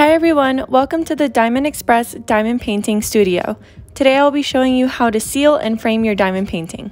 Hi everyone, welcome to the DiamondXpres Diamond Painting Studio. Today I'll be showing you how to seal and frame your diamond painting.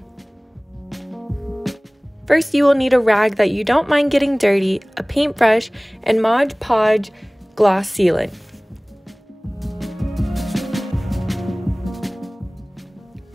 First you will need a rag that you don't mind getting dirty, a paintbrush, and Mod Podge gloss sealant.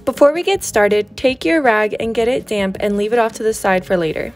Before we get started, take your rag and get it damp and leave it off to the side for later.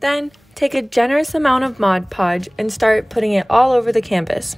Then, take a generous amount of Mod Podge and start putting it all over the canvas.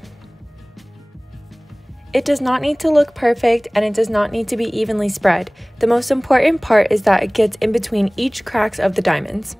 It does not need to look perfect and it does not need to be evenly spread. The most important part is that it gets in between each cracks of the diamonds.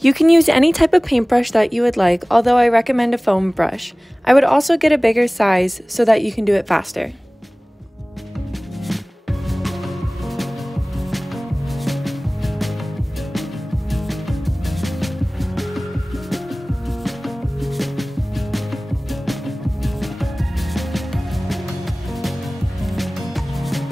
You can use any type of paintbrush that you would like, although I recommend a foam brush. I would also get a bigger size so that you can do it faster.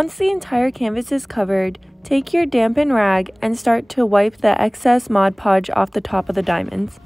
Once the entire canvas is covered, take your dampened rag and start to wipe the excess Mod Podge off the top of the diamonds.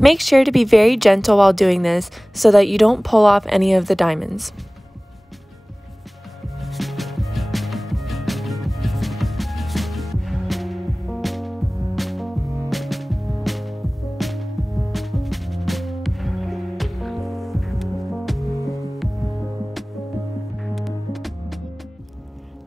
Make sure to be very gentle while doing this so that you don't pull off any of the diamonds.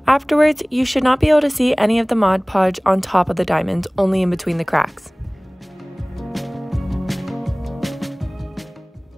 Afterwards, you should not be able to see any of the Mod Podge on top of the diamonds, only in between the cracks.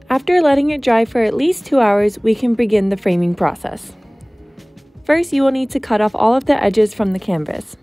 After letting it dry for at least two hours, we can begin the framing process. First, you will need to cut off all of the edges from the canvas.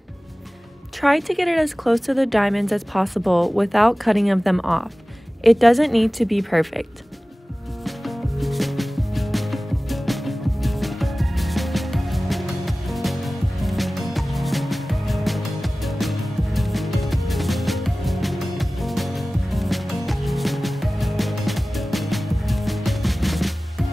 Try to get it as close to the diamonds as possible without cutting of them off. It doesn't need to be perfect.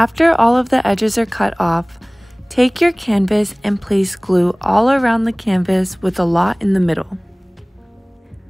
After all of the edges are cut off, take your canvas and place glue all around the canvas with a lot in the middle.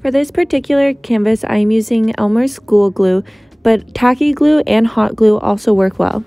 For this particular canvas, I am using Elmer's School Glue, but tacky glue and hot glue also work well.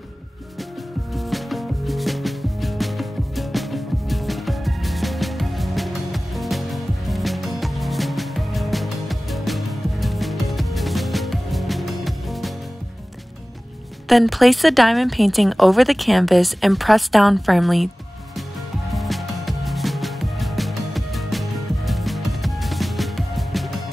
Then place the diamond painting over the canvas and press down firmly.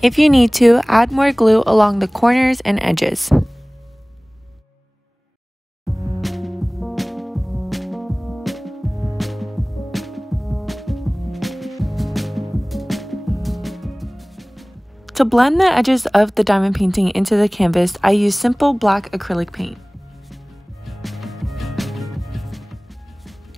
If you need to, add more glue along the corners and edges. To blend the edges of the diamond painting into the canvas, I use simple black acrylic paint.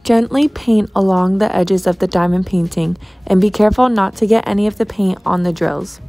Gently paint along the edges of the diamond painting and be careful not to get any of the paint on the drills.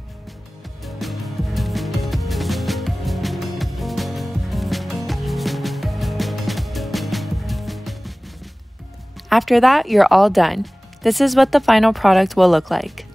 After that, you're all done. This is what the final product will look like.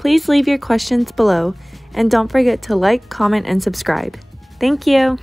Please leave your questions below and don't forget to like, comment, and subscribe. Thank you!